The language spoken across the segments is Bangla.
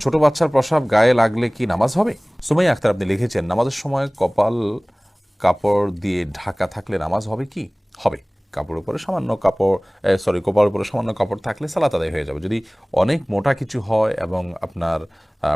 ছোট বাচ্চার প্রসাব গায়ে লাগলে কি নামাজ হবে? সুমাই আক্তার আপনি লিখেছেন, নামাজের সময় কপাল কাপড় দিয়ে ঢাকা থাকলে নামাজ হবে কি? হবে। কাপড়ের উপরে সামান্য কাপড় সরি কপাল উপরে সামান্য কাপড় থাকলে সালাত আদায় হয়ে যাবে। যদি অনেক মোটা কিছু হয় এবং আপনার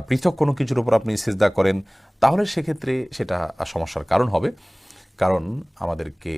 পৃথক কোনো কিছুর উপর আপনি সিজদা করেন, তাহলে সেক্ষেত্রে সেটা সমস্যার কারণ হবে। কারণ আমাদেরকে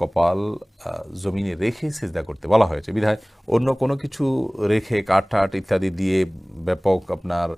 কপাল জমিনে রেখে সিজদা করতে বলা হয়েছে। বিধায় অন্য কোনো কিছু রেখে কাঠ টাট ইত্যাদি দিয়ে ব্যাপক আপনার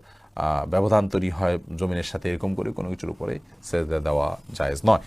ব্যবধান তৈরি হয় জমিনের সাথে এরকম করে কোনো কিছুর উপরে সেজদা দেওয়া জায়েজ নয়।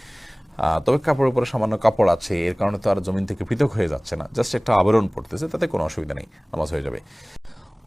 তবে কাপড়ের উপরে সামান্য কাপড় আছে, এর কারণে তো আর জমিন থেকে পৃথক হয়ে যাচ্ছে না। জাস্ট একটা আবরণ পড়তেছে, তাতে কোনো অসুবিধা নেই, নামাজ হয়ে যাবে।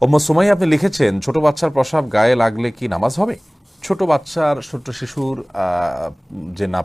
ওম্ম সুমাই আপনি লিখেছেন, ছোট বাচ্চার প্রসাব গায়ে লাগলে কি নামাজ হবে? ছোট বাচ্চার, ছোট্ট শিশুর যে না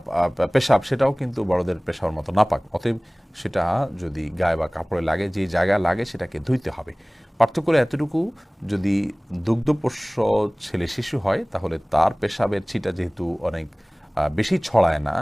পেশাব, সেটাও কিন্তু বড়দের পেশার মতো নাপাক। অতএব সেটা যদি গায়ে বা কাপড়ে লাগে, যে জায়গা লাগে সেটাকে ধুইতে হবে। পার্থক্য এতটুকু, যদি দুগ্ধপোষ্য ছেলে শিশু হয়, তাহলে তার পেশাবের ছিটা যেহেতু অনেক বেশি ছড়ায় না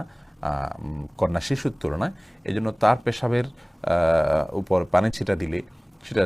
কন্যা শিশুর তুলনায় এই জন্য তার পেশাবের উপর পানি ছিটা দিলে সেটা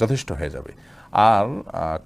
যথেষ্ট হয়ে যাবে। আর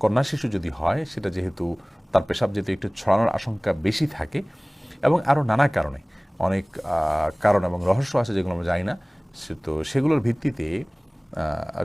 কন্যা শিশু যদি হয়, সেটা যেহেতু তার পেশাব যেহেতু একটু ছড়ানোর আশঙ্কা বেশি থাকে এবং আরও নানা কারণে, অনেক কারণ এবং রহস্য আছে যেগুলো আমরা জানি না তো সেগুলোর ভিত্তিতে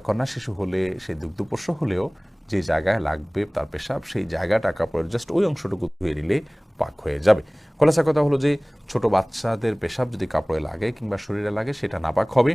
কন্যা শিশু হলে সে দুগ্ধপোষ্য হলেও যে জায়গায় লাগবে তার পেশাব, সেই জায়গাটা কাপড়ের জাস্ট ওই অংশটুকু ধুয়ে দিলে পাক হয়ে যাবে। খোলাসা কথা হলো যে, ছোট বাচ্চাদের পেশাব যদি কাপড়ে লাগে কিংবা শরীরে লাগে, সেটা নাপাক হবে।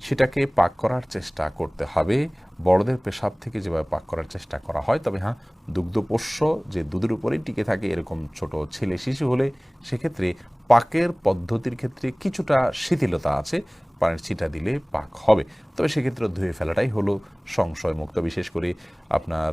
সেটাকে পাক করার চেষ্টা করতে হবে। বড়দের পেশাব থেকে যেভাবে পাক করার চেষ্টা করা হয়, তবে হ্যাঁ দুগ্ধপোষ্য যে দুধের উপরেই টিকে থাকে, এরকম ছোট ছেলে শিশু হলে সেক্ষেত্রে পাকের পদ্ধতির ক্ষেত্রে কিছুটা শিথিলতা আছে। পানির ছিটা দিলে পাক হবে। তবে সেক্ষেত্রে ধুয়ে ফেলাটাই হলো সংশয় মুক্ত বিশেষ করে আপনার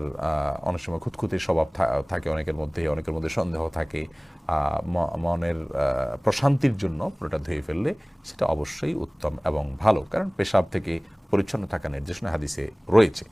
অনেক সময় খুঁতখুঁতে স্বভাব থাকে অনেকের মধ্যে অনেকের মধ্যে সন্দেহ থাকে। মনের প্রশান্তির জন্য পুরোটা ধুয়ে ফেললে সেটা অবশ্যই উত্তম এবং ভালো, কারণ পেশাব থেকে পরিচ্ছন্ন থাকা নির্দেশনা হাদিসে রয়েছে।